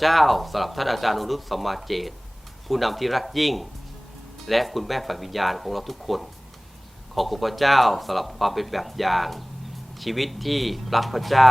เจ้าสำหรับท่านอาจารย์อนุรุตสมมาเจต ผู้นำที่รักยิ่ง และคุณแม่ฝ่ายวิญญาณของเราทุกคน ขอบคุณพระเจ้าสำหรับความเป็นแบบอย่าง ชีวิตที่รักพระเจ้า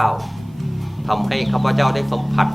ทำให้ข้าพเจ้าได้สัมผัส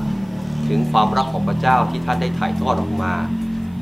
ถึงความรักของพระเจ้าที่ท่านได้ถ่ายทอดออกมา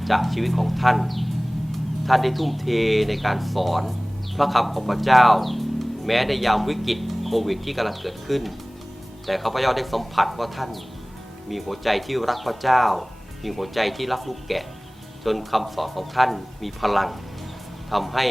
จากชีวิตของท่าน ท่านได้ทุ่มเทในการสอนพระคำของพระเจ้า แม้ในยามวิกฤตโควิดที่กำลังเกิดขึ้น แต่ข้าพเจ้าได้สัมผัสว่าท่าน มีหัวใจที่รักพระเจ้า มีหัวใจที่รักลูกแกะ จนคำสอนของท่านมีพลังทำให้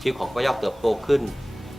ชีวิตของข้าพเจ้าเติบโตขึ้น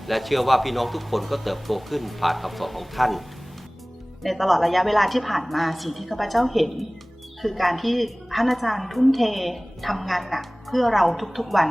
และเชื่อว่าพี่น้องทุกคนก็เติบโตขึ้นผ่านคำสอนของท่าน ในตลอดระยะเวลาที่ผ่านมาสิ่งที่ข้าพเจ้าเห็น คือการที่ท่านอาจารย์ทุ่มเททำงานหนักเพื่อเราทุกๆวัน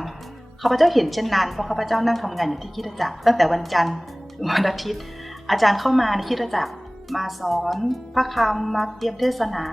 ข้าพเจ้าเห็นเช่นนั้นเพราะข้าพเจ้านั่งทำงานอยู่ที่คริดจักรตั้งแต่วันจันทร์ถึงวันอาทิตย์ อาจารย์เข้ามาในคริดจักร มาสอนพระคำมาเตรียมเทศนา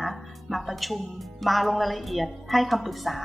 มาประชุม มาลงรายละเอียด ให้คำปรึกษา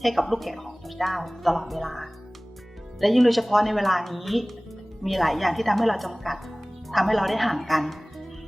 ให้กับลูกแกะของพระเจ้าตลอดเวลา และยิ่งโดยเฉพาะในเวลานี้ มีหลายอย่างที่ทำให้เราจำกัดทำให้เราได้ห่างกัน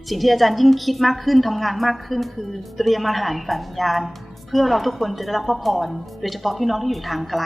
สิ่งที่อาจารย์ยิ่งคิดมากขึ้นทำงานมากขึ้น คือเตรียมอาหารฝันญาณ เพื่อเราทุกคนจะได้รับพระพร โดยเฉพาะพี่น้องที่อยู่ทางไกล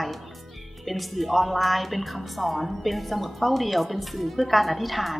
เป็นสื่อออนไลน์ เป็นคำสอน เป็นสมุดเป้าเดียว เป็นสื่อเพื่อการอธิษฐาน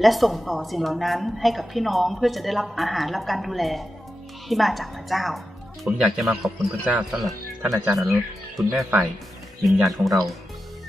และส่งต่อสิ่งเหล่านั้นให้กับพี่น้องเพื่อจะได้รับอาหารรับการดูแลที่มาจากพระเจ้า ผมอยากจะมาขอบคุณพระเจ้าสำหรับท่านอาจารย์อนุคุณแม่ฝ่ายวิญญาณของเรา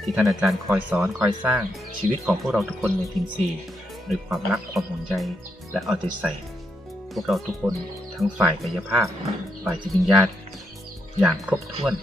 ที่ท่านอาจารย์คอยสอนคอยสร้างชีวิตของพวกเราทุกคนในทีมซีด้วยความรักความห่วงใยและเอาใจใส่ พวกเราทุกคนทั้งฝ่ายกายภาพ ฝ่ายจิตวิญญาณอย่างครบถ้วน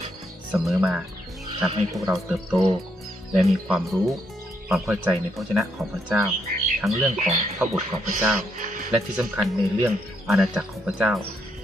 เสมอมาทำให้พวกเราเติบโต และมีความรู้ ความเข้าใจในพระวจนะของพระเจ้า ทั้งเรื่องของพระบุตรของพระเจ้า และที่สำคัญในเรื่องอาณาจักรของพระเจ้า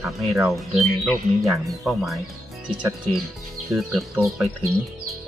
ทำให้เราเดินในโลกนี้อย่างมีเป้าหมายที่ชัดเจน คือเติบโตไปถึง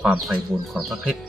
ความไพบูรย์ของพระคริสต์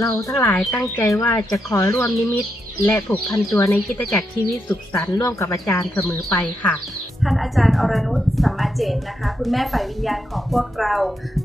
เราทั้งหลายตั้งใจว่าจะขอร่วมนิมิต และผูกพันตัวในคริดจักรชีวิตสุขสันต์ร่วมกับอาจารย์เสมอไปค่ะท่านอาจารย์อรนุชสัมมาเจตนะคะ คุณแม่ฝ่ายวิญญาณของพวกเรา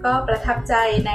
ก็ประทับใจใน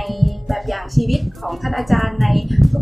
แบบอย่างชีวิตของท่านอาจารย์ใน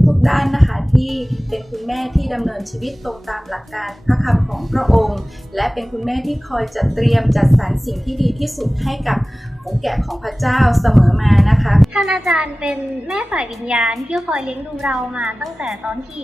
ทุกๆด้านนะคะ ที่เป็นคุณแม่ที่ดำเนินชีวิตตรงตามหลักการพระคำของพระองค์ และเป็นคุณแม่ที่คอยจัดเตรียมจัดสรรสิ่งที่ดีที่สุดให้กับผงแกะของพระเจ้าเสมอมานะคะ ท่านอาจารย์เป็นแม่ฝ่ายวิญญาณที่คอยเลี้ยงดูเรามาตั้งแต่ตอนที่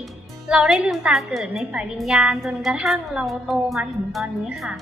เราได้ลืมตาเกิดในฝ่ายวิญญาณจนกระทั่งเราโตมาถึงตอนนี้ค่ะ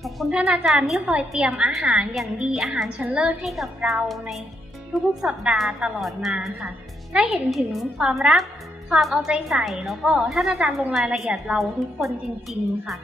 ขอบคุณท่านอาจารย์ที่คอยเตรียมอาหารอย่างดีอาหารชั้นเลิศให้กับเราในทุกๆสัปดาห์ตลอดมาค่ะ ได้เห็นถึงความรักความเอาใจใส่แล้วก็ท่านอาจารย์ลงรายละเอียดเราทุกคนจริง ๆ ค่ะ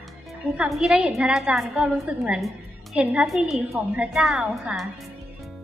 ทุกครั้งที่ได้เห็นท่านอาจารย์ก็รู้สึกเหมือน เห็นพระสิริของพระเจ้าค่ะ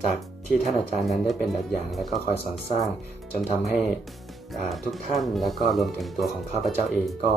จากที่ท่านอาจารย์นั้นได้เป็นแบบอย่าง และก็คอยสอนสร้าง จนทำให้ ทุกท่านแล้วก็รวมถึงตัวของข้าพเจ้าเองก็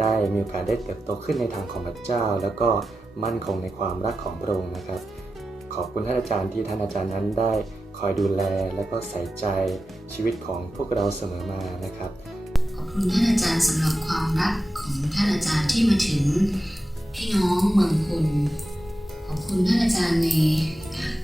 ได้มีโอกาสได้เติบโตขึ้นในทางของพระเจ้า แล้วก็มั่นคงในความรักของพระองค์นะครับ ขอบคุณท่านอาจารย์ที่ท่านอาจารย์นั้นได้คอยดูแลและก็ใส่ใจชีวิตของพวกเราเสมอมานะครับ ขอบคุณท่านอาจารย์สำหรับความรักของท่านอาจารย์ที่มาถึงพี่น้องเมืองคุณขอบคุณท่านอาจารย์ใน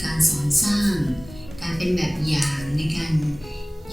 การสอนสร้าง การเป็นแบบอย่างในการ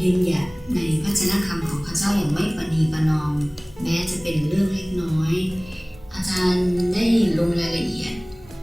ยืนหยัดในพระชนะคำของพระเจ้าอย่างไม่ปณีประนอมแม้จะเป็นเรื่องเล็กน้อย อาจารย์ได้ลงรายละเอียด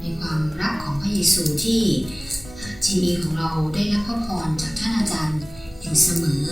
ในความรักของพระเยซูที่จีมีของเราได้รับพระพรจากท่านอาจารย์อยู่เสมอ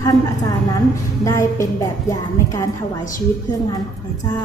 ท่านอาจารย์นั้นได้เป็นแบบอย่างในการถวายชีวิตเพื่องานของพระเจ้า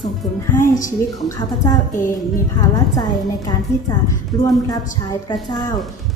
ส่งผลให้ชีวิตของข้าพเจ้าเองมีภาระใจในการที่จะร่วมรับใช้พระเจ้า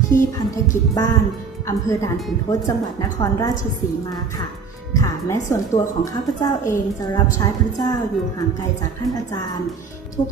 ที่พันธกิจบ้าน อำเภอด่านขุนทดจังหวัดนครราชสีมาค่ะ ค่ะ แม้ส่วนตัวของข้าพเจ้าเองจะรับใช้พระเจ้าอยู่ห่างไกลจากท่านอาจารย์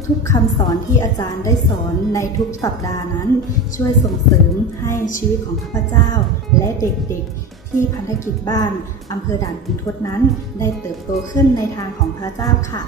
ทุกๆคำสอนที่อาจารย์ได้สอนในทุกสัปดาห์นั้น ช่วยส่งเสริมให้ชีวิตของข้าพเจ้าและเด็กๆ ที่พันธกิจบ้านอำเภอด่านขุนทดนั้น ได้เติบโตขึ้นในทางของพระเจ้าค่ะ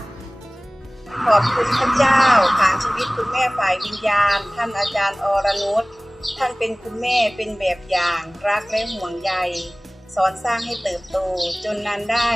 ขอบคุณพระเจ้าผ่านชีวิตคุณแม่ฝ่ายวิญญาณ ท่านอาจารย์อรนุช ท่านเป็นคุณแม่เป็นแบบอย่างรักและห่วงใย สอนสร้างให้เติบโตจนนั้นได้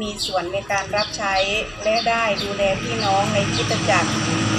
มีส่วนในการรับใช้และได้ดูแลพี่น้องในคริดจักร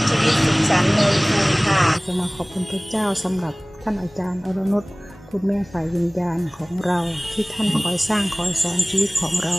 ชีวิตสุขสันต์เนินคูนค่ะ จะมาขอบคุณพระเจ้าสำหรับท่านอาจารย์อรนุชคุณแม่ฝ่ายวิญญาณของเราที่ท่านคอยสร้างคอยสอนชีวิตของเรา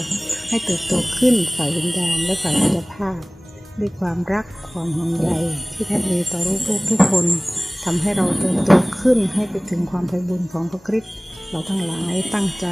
ให้เติบโตขึ้นฝ่ายวิญญาณและฝ่ายกายภาพ ด้วยความรักความห่วงใยที่ท่านมีต่อลูกๆทุกคนทำให้เราเติบโตขึ้นให้ไปถึงความไพบุญของพระคริสต์เราทั้งหลายตั้งใจ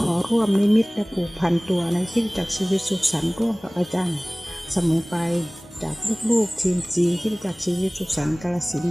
ขอร่วมนิมิตและผูกพันตัวในที่จากชีวิตสุขสันต์ร่วมกับอาจารย์ เสมอไปจากลูกๆทีมจีที่จากชีวิตสุขสันต์กาลสิน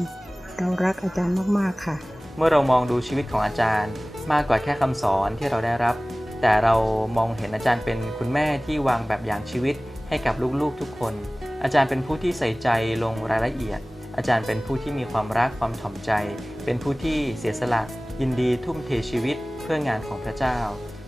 เรารักอาจารย์มากๆค่ะ เมื่อเรามองดูชีวิตของอาจารย์ มากกว่าแค่คำสอนที่เราได้รับ แต่เรามองเห็นอาจารย์เป็นคุณแม่ที่วางแบบอย่างชีวิต ให้กับลูกๆทุกคน อาจารย์เป็นผู้ที่ใส่ใจลงรายละเอียด อาจารย์เป็นผู้ที่มีความรักความถ่อมใจ เป็นผู้ที่เสียสละ ยินดีทุ่มเทชีวิตเพื่องานของพระเจ้า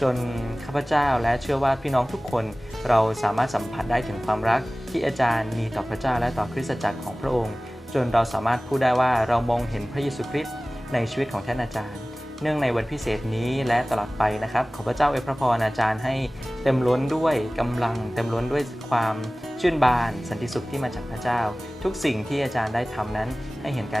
จนข้าพเจ้าและเชื่อว่าพี่น้องทุกคน เราสามารถสัมผัสได้ถึงความรักที่อาจารย์มีต่อพระเจ้าและต่อคริสตจักรของพระองค์ จนเราสามารถพูดได้ว่าเรามองเห็นพระเยซูคริสต์ในชีวิตของท่านอาจารย์ เนื่องในวันพิเศษนี้และตลอดไปนะครับ ขอพระเจ้าอวยพระพรอาจารย์ให้เต็มล้นด้วยกำลัง เต็มล้นด้วยความชื่นบาน สันติสุขที่มาจากพระเจ้า ทุกสิ่งที่อาจารย์ได้ทำนั้น ให้เห็นกา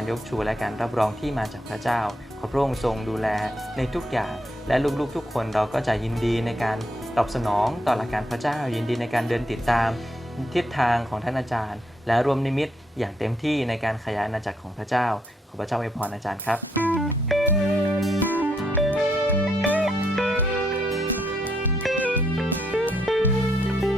รยกชูและการรับรองที่มาจากพระเจ้า ขอพระองค์ทรงดูแลในทุกอย่าง และลูกๆทุกคนเราก็จะยินดีในการตอบสนองต่อหลักการพระเจ้า ยินดีในการเดินติดตามทิศทางของท่านอาจารย์ และรวมนิมิตอย่างเต็มที่ในการขยายอาณาจักรของพระเจ้า ขอพระเจ้าอวยพรอาจารย์ครับ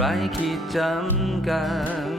ไร้ขีดจำกัด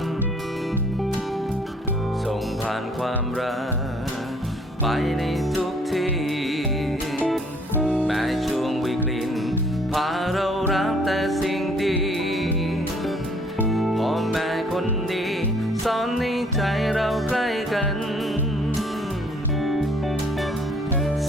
ส่งผ่านความรัก ไปในทุกที่ แม้ช่วงวิกฤตพาเรารับแต่สิ่งดีพ่อแม่คนนี้สอนในใจเราใกล้กัน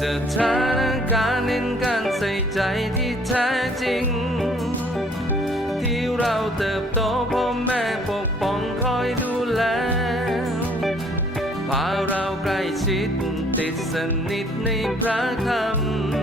สถานการณ์ คอยดูแลพาเราใกล้ชิดติดสนิทในพระค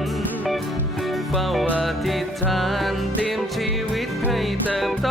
ำเฝ้าอธิษฐานเตรียมชีวิตให้เติบโต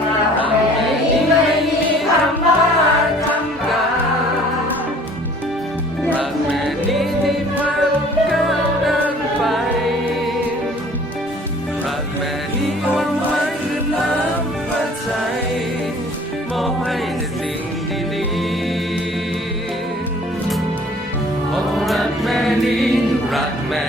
รักแม่ที่ไม่มีคำว่า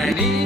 รั